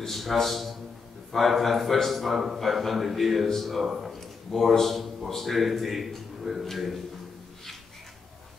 discussed the five, first 500 years of More's austerity with the,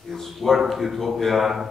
his work, Utopia,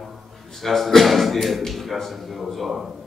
discussed it last year, the discussion goes on.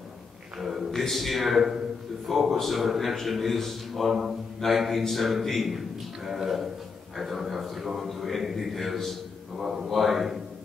Uh, this year, the focus of attention is on 1917. Uh, I don't have to go into any details about why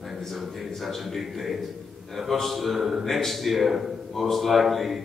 1917 is such a big date. And of course, uh, next year, most likely,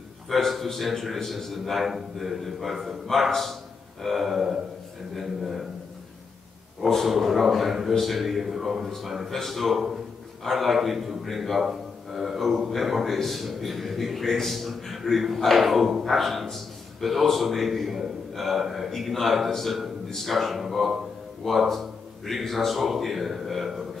first two centuries since the, nine, the, the birth of Marx, uh, and then uh, also around the anniversary of the Communist Manifesto, are likely to bring up uh, old memories, in revive old passions, but also maybe uh, uh, ignite a certain discussion about what brings us all here uh,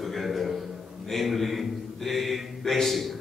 together, namely the basic,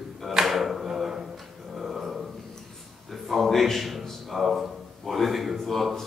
the foundations of political thought,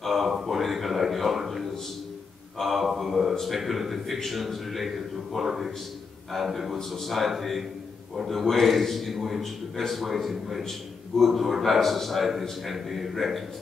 of political ideologies, of speculative fictions related to politics and the good society, or the ways in which, the best ways in which good or bad societies can be wrecked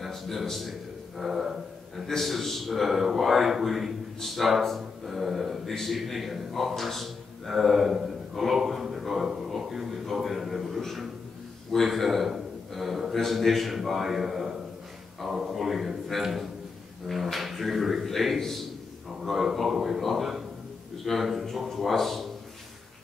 and devastated. Uh, and this is uh, why we start uh, this evening at the conference, uh, the colloquium, the Royal Colloquium, Utopia and Revolution, with a, a presentation by uh, our colleague and friend uh, Gregory Claeys from Royal Holloway, London, who's going to talk to us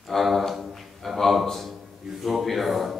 uh, about utopia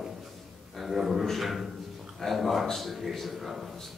and revolution and Marx, the case of Marx.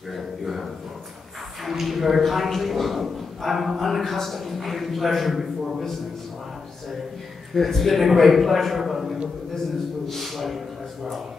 Where you have the floor. Thank you very kindly. I'm unaccustomed to putting pleasure before business, to say it's been a great pleasure, but we hope the business will be pleasure as well.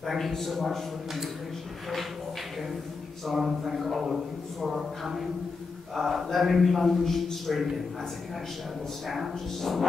Thank you so much for the invitation, first of all, again. So I thank all of you for coming. Uh, let me plunge straight in. I think actually I will stand just so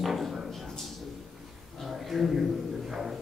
get a chance to uh, hear me a little bit better.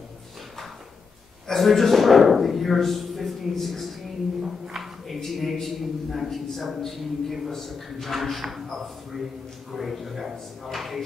As we just heard, the years 15, 16, 1818, 1917 give us a conjunction of three great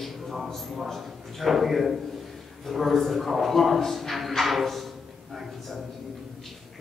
of Thomas More's Utopia, the uh, birth of Karl Marx, and of course, 1917,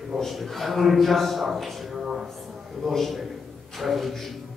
the Bolshevik. I've only just started, so the Bolshevik Revolution.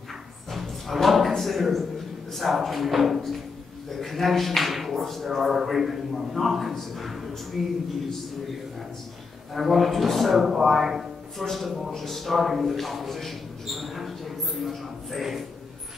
I want to consider this afternoon the connections, of course, there are a great many more not considered between these three events. And I want to do so by first of all, just starting with the composition, which is going to have to take pretty much on faith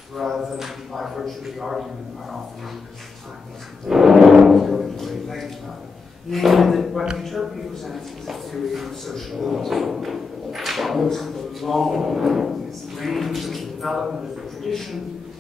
rather than by virtue of the argument I often do because time doesn't go into great length about it. Namely, that what Utopia presents is a theory of sociability. It looks the long range of the development of the tradition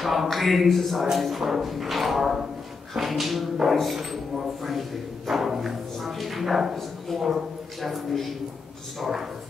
about creating societies where people are kinder, nicer, more friendly to one another. So I'm taking that as a core definition to start with.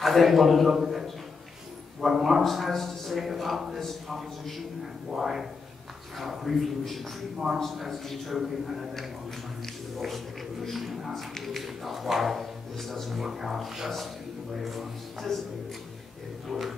I then want to look at what Marx has to say about this proposition and why uh, briefly we should treat Marx as a utopian, and then we'll turn to the Bolshevik Revolution and ask a little bit about why this doesn't work out just in the way Marx anticipated it would.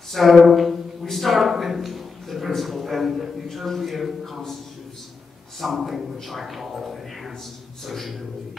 So we start with the principle then that utopia constitutes something which I call enhanced sociability.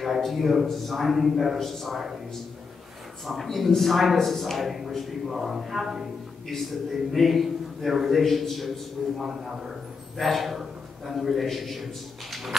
The idea of designing better societies from inside a society in which people are unhappy is that they make their relationships with one another better than the relationships with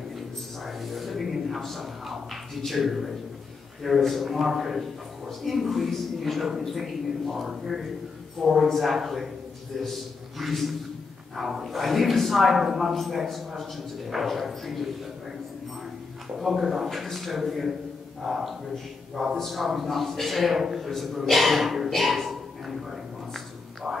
in the society they're living in have somehow deteriorated. There is a market, of course, increase in utopian thinking in the modern period for exactly this reason. Now, I leave aside the much vexed question today, which I've treated at length in my book about dystopia, uh, which, while this copy is not for sale, there's a brochure here case anybody wants to buy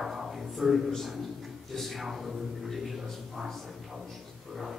a copy at 30% discount over the ridiculous price that the publishers put out.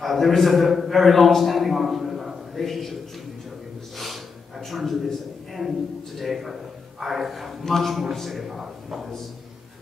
Uh, there is a very long-standing argument about the relationship between utopia and dystopia. I turn to this at the end today, but I have much more to say about it in this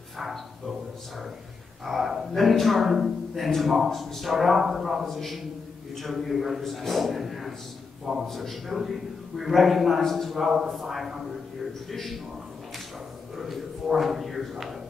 fat book. So uh, let me turn then to Marx. We start out with the proposition utopia represents an enhanced form of. We recognize it throughout the 500-year tradition, or earlier 400 years rather,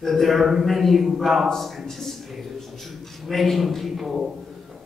that there are many routes anticipated to making people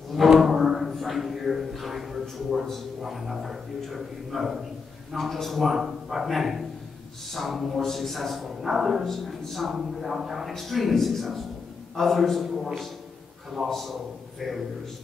warmer and friendlier and kinder towards one another, the utopian mode. Not just one, but many. Some more successful than others, and some, without doubt, extremely successful. Others, of course, colossal failures.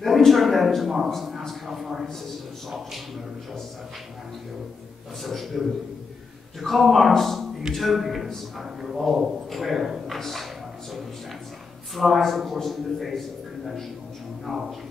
Let me turn then to Marx and ask how far his system sought to promote just such an ideal of sociability. To call Marx a utopianist, uh, you're all aware of this uh, circumstance, flies, of course, in the face of conventional terminology.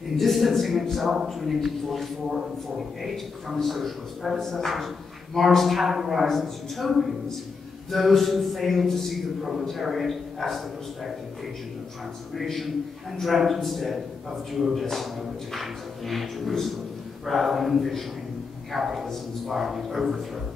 In distancing himself between 1844 and 48 from his socialist predecessors, Marx categorized as utopians those who failed to see the proletariat as the prospective agent of transformation and dreamt instead of duodecimo editions of the New Jerusalem, rather than envisioning capitalism's violent overthrow.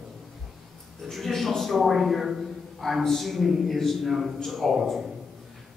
The traditional story here, I'm assuming, is known to all of you.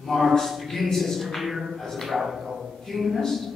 Marx begins his career as a radical humanist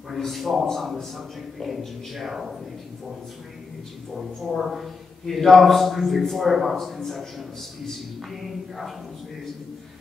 when his thoughts on the subject begin to gel in 1843, 1844. He adopts Ludwig Feuerbach's conception of species being, rational species,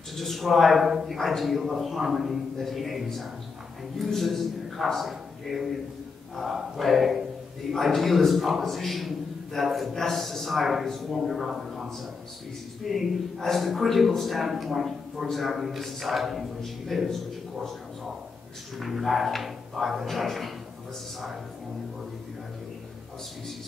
to describe the ideal of harmony that he aims at, and uses, in a classic Hegelian uh, way, the idealist proposition that the best society is formed around the concept of species being as the critical standpoint for examining the society in which he lives, which of course comes off extremely badly by the judgment of a society formed according to the idea of species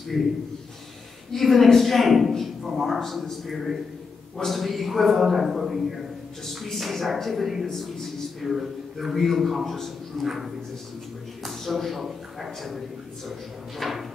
being. Even exchange for Marx in this period was to be equivalent, I'm quoting here, to species activity and species spirit, the real conscious improvement of existence, which is social activity and social enjoyment.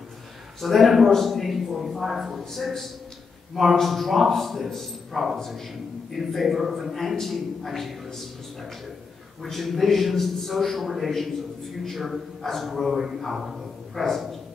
So then, of course, in 1845-46, Marx drops this proposition in favor of an anti-idealist perspective, which envisions the social relations of the future as growing out of the present.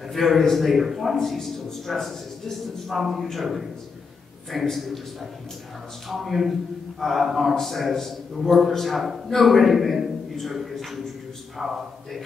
At various later points, he still stresses his distance from the utopians. Famously respecting the Paris Commune, uh, Marx says, the workers have no ready-made utopias to introduce power, they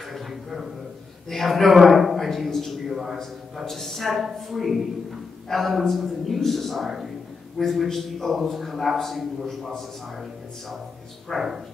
they have no ideals to realize, but to set free elements of the new society with which the old collapsing bourgeois society itself is pregnant.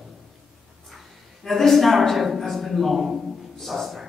Now this narrative has been long suspect,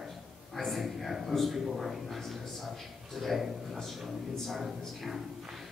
I think. Most people recognize it as such today, unless you're on the inside of this camp.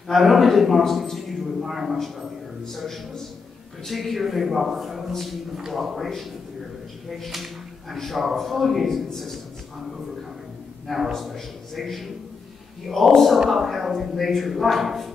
Not only did Marx continue to admire much about the early socialists, particularly Robert Owen's scheme of cooperation and theory of education, and Charles Fourier's insistence on overcoming narrow specialization. He also upheld in later life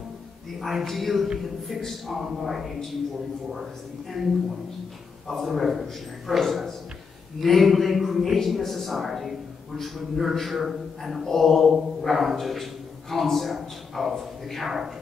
the ideal he had fixed on by 1844 as the endpoint of the revolutionary process, namely creating a society which would nurture an all-rounded concept of the character.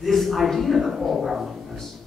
This idea of all-roundedness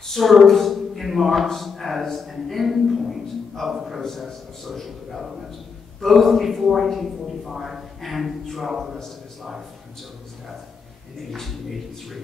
serves in Marx as an endpoint of the process of social development, both before 1845 and throughout the rest of his life until his death in 1883.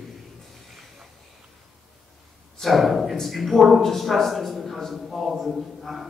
So it's important to stress this because of all the uh,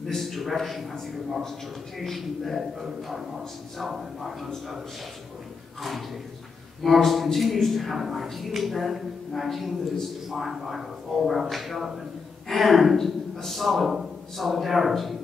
misdirection, I think, of Marx's interpretation led both by Marx himself and by most other subsequent commentators. Marx continues to have an ideal then, an ideal that is defined by both all-round development and a solid solidarity,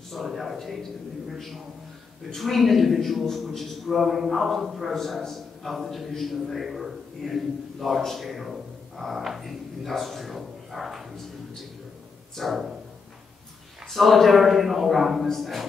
solidarity in the original, between individuals, which is growing out of the process of the division of labor in large-scale uh, in industrial factories in particular. So, solidarity and all-roundness, then,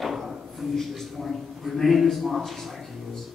uh, finish this point, remain as Marxist ideals,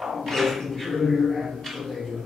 um, both in the earlier and the later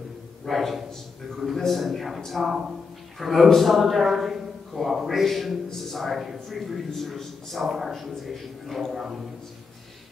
writings. The Grundrisse and Capital promote solidarity, cooperation, the society of free producers, self-actualization, and all-roundedness.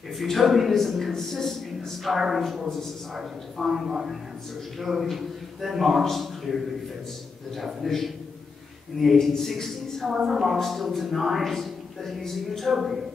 If utopianism consists in aspiring towards a society defined by enhanced sociability, then Marx clearly fits the definition. In the 1860s, however, Marx still denies that he's a utopian.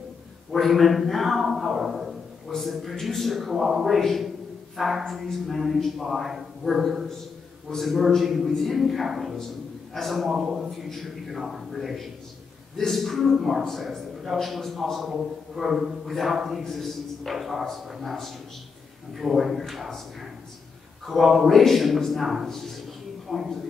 What he meant now, however, was that producer cooperation, factories managed by workers, was emerging within capitalism as a model of future economic relations. This proved, Marx says, that production was possible, quote, without the existence of a class of masters, employing a class of hands. Cooperation was now, this is a key point of the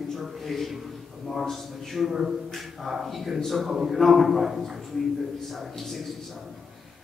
interpretation of Marx's mature uh, so-called economic writings between 57 and 67.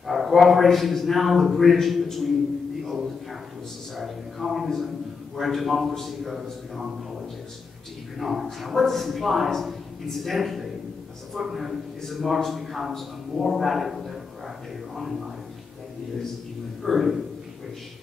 Uh, cooperation is now the bridge between the old capitalist society and communism, where democracy goes beyond politics to economics. Now, what this implies, incidentally, as a footnote, is that Marx becomes a more radical Democrat later on in life than he is even earlier, which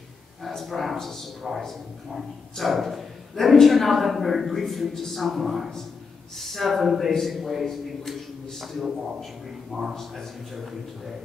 is perhaps a surprising point. So, let me turn now then very briefly to summarize seven basic ways in which we still want to read Marx as utopian today.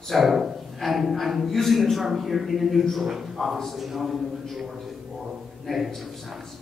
So, and I'm using the term here in a neutral, obviously, not in a pejorative or negative sense.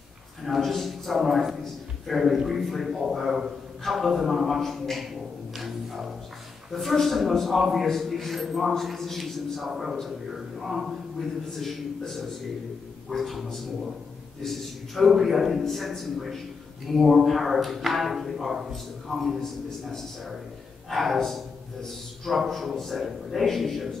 And I'll just summarize these fairly briefly, although a couple of them are much more important than others. The first and most obvious is that Marx positions himself relatively early on with the position associated with Thomas More. This is utopia in the sense in which More paradigmatically argues that communism is necessary as the structural set of relationships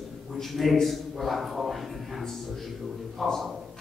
which makes what I'm calling enhanced sociability possible.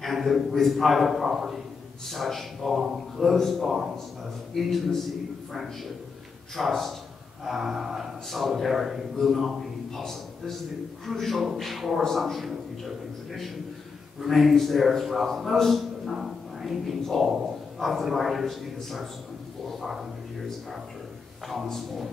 And that with private property, such bond, close bonds of intimacy, friendship, trust, uh, solidarity will not be possible. This is the crucial core assumption of the utopian tradition, remains there throughout the most, but not by any means all, of the writers in the subsequent four or five hundred years after Thomas More.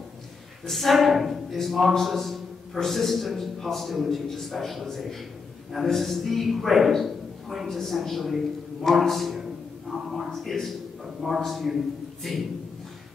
The second is Marx's persistent hostility to specialization. Now, this is the great, quintessentially Marxian, not Marxist, but Marxian theme.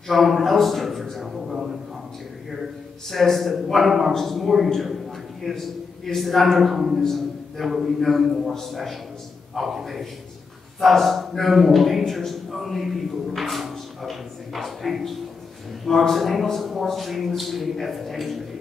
Jon Elster, for example, well-known commentator here, says that one of Marx's more utopian ideas is that under communism there will be no more specialist occupations. Thus, no more painters, only people who pronounce other things paint. Marx and Engels, of course, famously, evidently,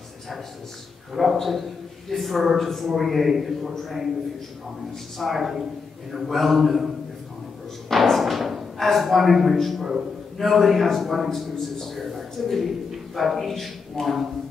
as the text is corrupted, defer to Fourier in portraying the future communist society in a well-known, if controversial passage, as one in which, quote, nobody has one exclusive sphere of activity, but each one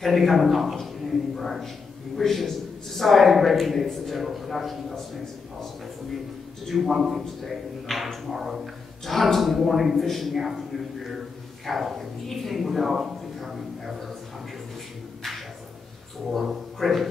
can become accomplished in any branch he wishes. Society regulates the general production, thus makes it possible for me to do one thing today and another tomorrow, to hunt in the morning, fish in the afternoon, rear cattle in the evening without becoming ever hunter, fisherman, shepherd, or critic.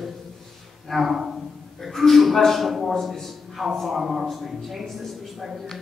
Now, a crucial question, of course, is how far Marx maintains this perspective.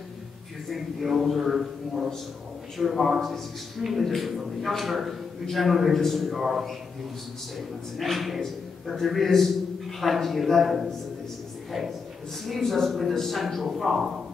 If you think the older, more so-called mature Marx is extremely different from the younger, you generally disregard these statements in any case, but there is plenty of evidence that this is the case. This leaves us with a central problem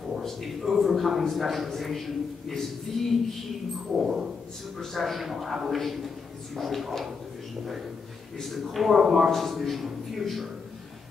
of course, if overcoming specialization is the key core, supersession or abolition, it's usually called the division is the core of Marx's vision of the future,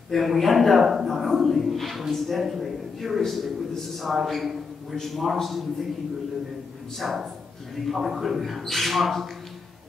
then we end up not only, coincidentally and curiously, with the society which Marx didn't think he could live in himself. And he probably couldn't have. Marx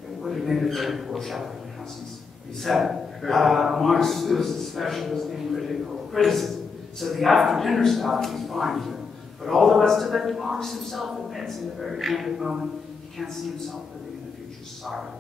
would have made a very poor shepherd, in essence, he said. Uh, Marx was a specialist in critical criticism. So the after dinner stuff he's fine with. But all the rest of it, Marx himself admits in a very candid moment, he can't see himself living in a future society.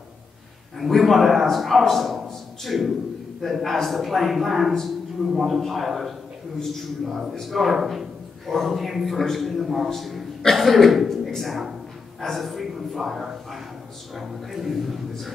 And we want to ask ourselves, too, that as the plane lands, do we want a pilot whose true love is gardening? Or who came first in the Marxian theory exam? As a frequent flyer, I have a strong opinion on this.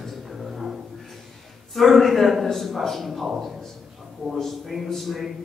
Thirdly, then, there's the question of politics. Of course, famously,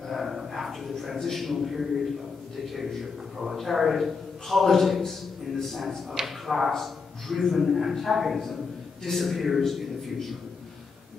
uh, after the transitional period of the dictatorship of the proletariat, politics, in the sense of class-driven antagonism, disappears in the future.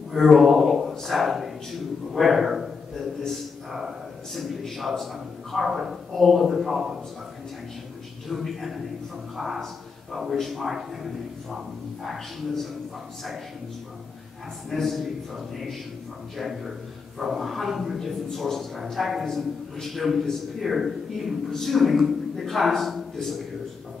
We're all sadly too aware that this uh, simply shoves under the carpet all of the problems of contention which don't emanate from class, but which might emanate from factionalism, from sections, from ethnicity, from nation, from gender, from a hundred different sources of antagonism which don't disappear, even presuming the class disappears, of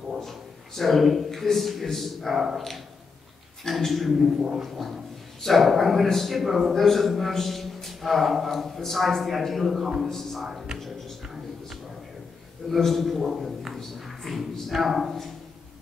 course. So this is uh, an extremely important point. So I'm going to skip over, those are the most, uh, uh, besides the ideal of communist society, which I just kind of described here, the most important of these themes. Now,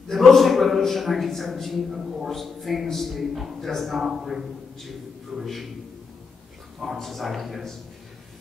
the Bolshevik Revolution 1917, of course, famously does not bring to fruition Marx's ideas.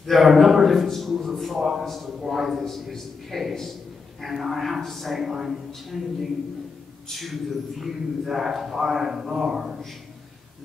There are a number of different schools of thought as to why this is the case, and I have to say I'm tending to the view that, by and large,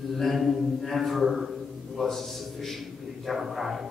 Lenin never was a sufficiently democratic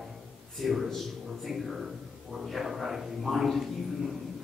theorist or thinker or democratically minded, even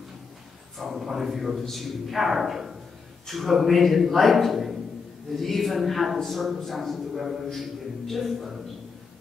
from the point of view of his human character, to have made it likely that even had the circumstances of the revolution been different,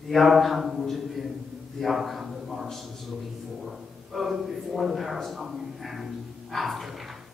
the outcome would have been the outcome that Marx was looking for, both before the Paris Commune and after.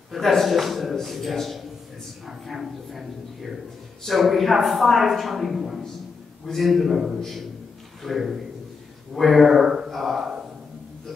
But that's just a suggestion. It's, I can't defend it here. So we have five turning points within the revolution, clearly, where uh,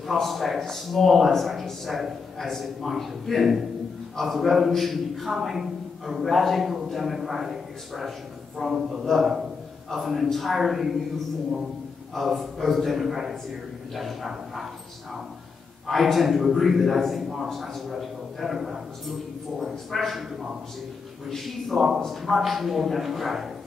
prospect, small as I just said, as it might have been, of the revolution becoming a radical democratic expression from below of an entirely new form of both democratic theory and democratic practice. Now, I tend to agree that I think Marx, as a radical Democrat, was looking for an expression of democracy which he thought was much more democratic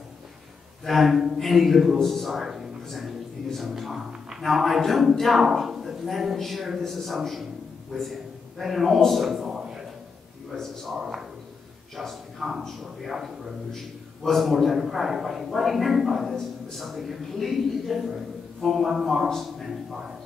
than any liberal society presented in his own time. Now, I don't doubt Lenin shared this assumption with him. Lenin also thought that the USSR, would just become shortly after the revolution, was more democratic. But what he meant by this was something completely different from what Marx meant by it.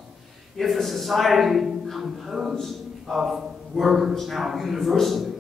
If a society composed of workers, now universally,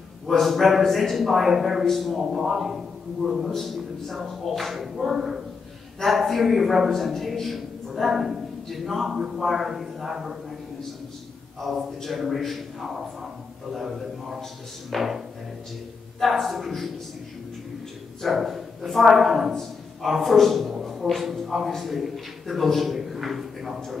was represented by a very small body who were mostly themselves also workers, that theory of representation for them did not require the elaborate mechanisms of the generation power from below that Marx assumed that it did. That's the crucial distinction between the two. So, the five points are, first of all, of course, obviously the Bolshevik coup in October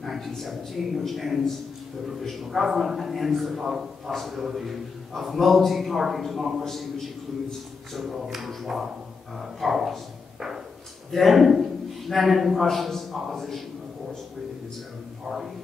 1917, which ends the provisional government and ends the possibility of multi-party democracy, which includes so-called bourgeois uh, parties. Then Lenin crushes opposition, course, within his own party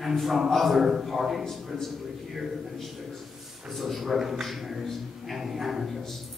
and from other parties, principally here the Mensheviks, the Social Revolutionaries, and the anarchists,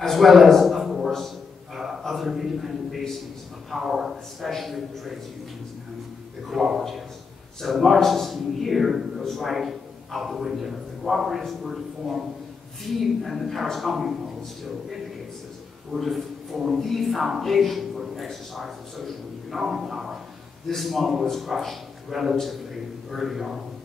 as well as, of course, uh, other independent bases of power, especially the trades unions and the cooperatives. So Marx's scheme here goes right out the window. The cooperatives were to form the, and the Paris Commune model still indicates this, were to form the foundation for the exercise of social and economic power, this model was crushed relatively early on,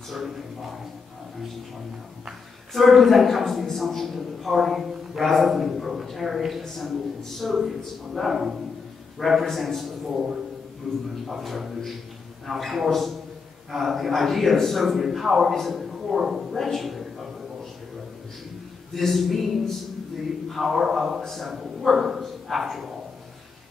certainly by uh, 1929. Thirdly, then comes the assumption that the party, rather than the proletariat assembled in Soviets alone, represents the forward movement of the revolution. Now, of course, uh, the idea of Soviet power is at the core of the rhetoric of the Bolshevik Revolution. This means the power of assembled workers, after all.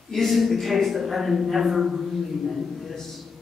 Is it the case that Lenin never really meant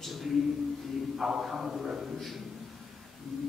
to be the outcome of the revolution?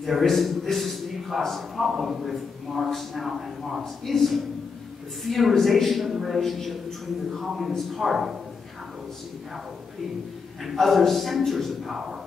There is, this is the classic problem with Marx now and Marxism. The theorization of the relationship between the Communist Party, with capital C, capital P, and other centers of power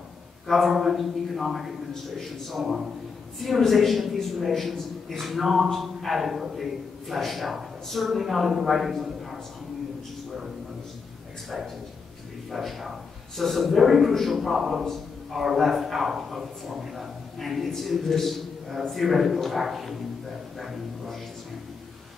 government, economic administration, so on. Theorization of these relations is not adequately fleshed out, certainly not in the writings of the Paris Commune, which is where it was expected to be fleshed out. So some very crucial problems are left out of the formula, and it's in this uh, theoretical vacuum that Lenin rushes in.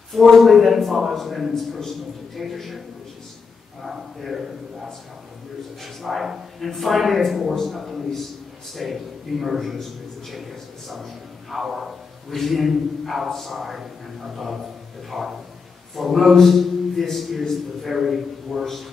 Fourthly, then follows Lenin's personal dictatorship, which is uh, there in the last couple of years of his life. And finally, of course, a police state emerges with the Cheka's assumption of power within, outside, and above the party. For most, this is the very worst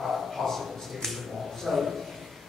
uh, possible state of all. So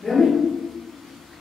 let me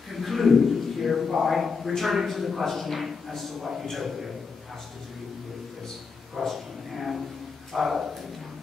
conclude here by returning to the question as to what utopia has to do with this question. And uh,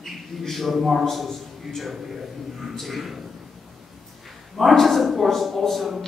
the issue of Marx's utopia in particular. Marx is, of course, also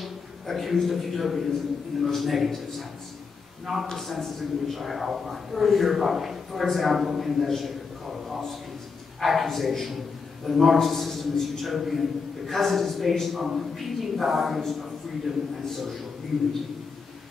accused of utopianism in the most negative sense, not the senses in which I outlined earlier, but, for example, in the Leszek Kolakowski's accusation that Marx's system is utopian because it is based on competing values of freedom and social unity.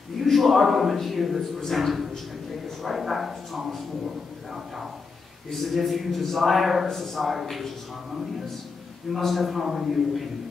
The usual argument here that's presented, which can take us right back to Thomas More, without doubt, is that if you desire a society which is harmonious, you must have harmony of opinion.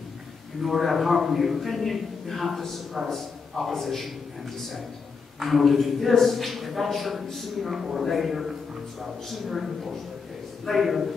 In order to have harmony of opinion, you have to suppress opposition and dissent. In order to do this, eventually, sooner or later, it's rather sooner in the Bolshevik case, later,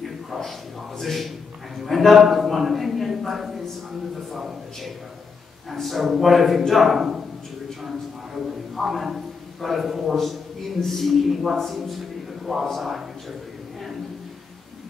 you crush the opposition. And you end up with one opinion, but it's under the thumb of the Cheka. And so what have you done? To return to my opening comment, but of course, in seeking what seems to be the quasi-utopian end,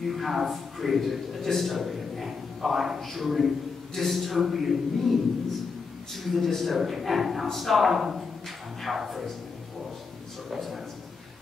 you have created a dystopian end by ensuring dystopian means to the dystopian end. Now, Stalin, I'm paraphrasing of course, in sense,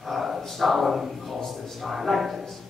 uh, Stalin calls this dialectics.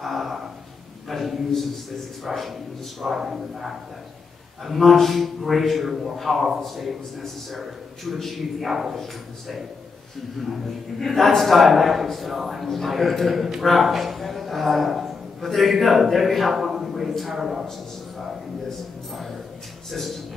Uh, but he uses this expression in describing the fact that a much greater, more powerful state was necessary to achieve the abolition of the state. Mm-hmm. That's dialectics, so I'm like, uh, But there you go. There we have one of the great paradoxes uh, in this entire system.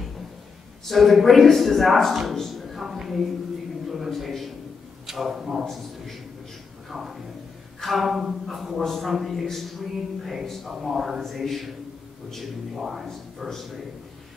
So the greatest disasters accompany the implementation of Marx's come, of course, from the extreme pace of modernization, which it implies, firstly,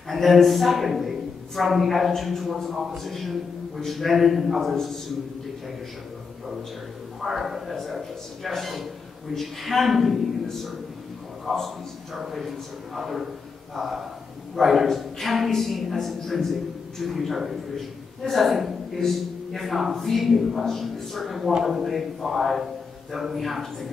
and then secondly, from the attitude towards opposition, which Lenin and others assumed the dictatorship of the proletariat required, but as I just suggested, which can be, in a certain Kolakowski's interpretation, certain other uh, writers, can be seen as intrinsic to the utopian tradition. This, I think, is, if not the big question, is certainly one of the big five that we have to think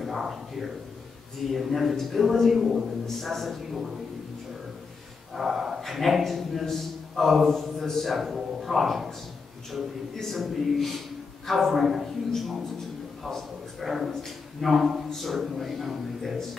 about here. The inevitability or the necessity or the uh, connectedness of the several projects. Utopianism being covering a huge multitude of possible experiments, not certainly only this.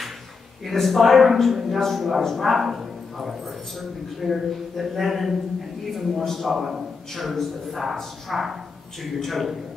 In aspiring to industrialize rapidly, however, it's certainly clear that Lenin and even more Stalin chose the fast track to utopia.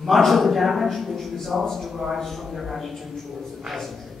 Much of the damage which results derives from their attitude towards the peasantry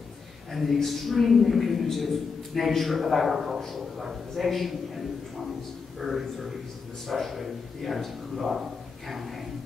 and the extremely punitive nature of agricultural collectivization in the 20s, early 30s, and especially the anti-kulak campaign.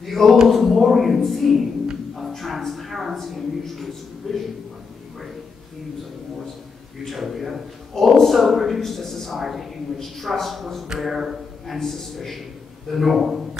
The old Morean theme of transparency and mutual supervision, one of the great themes of More's utopia, also produced a society in which trust was rare and suspicion the norm.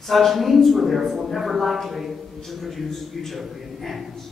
Such means were therefore never likely to produce utopian ends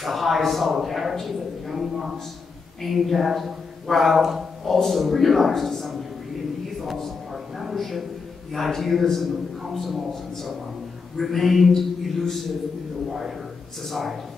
the high solidarity that the young Marx aimed at, while also realized to some degree in the ethos of party membership, the idealism of the Komsomols and so on, remained elusive in the wider society.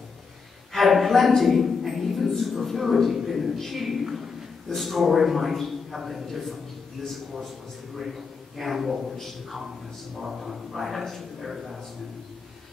Had plenty and even superfluity been achieved, the story might have been different. And this, of course, was the great gamble which the communists embarked on right to the very last minute.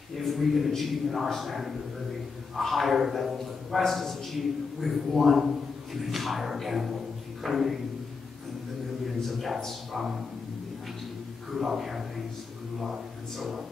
If we can achieve in our standard of living a higher level than the West has achieved, we've won an entire gamble, including the millions of deaths from the anti-kulak campaigns, the Gulag, and so on.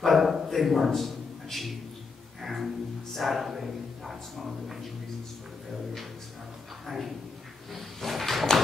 But they weren't achieved. And sadly, that's one of the major reasons for the failure of the experiment. Thank you.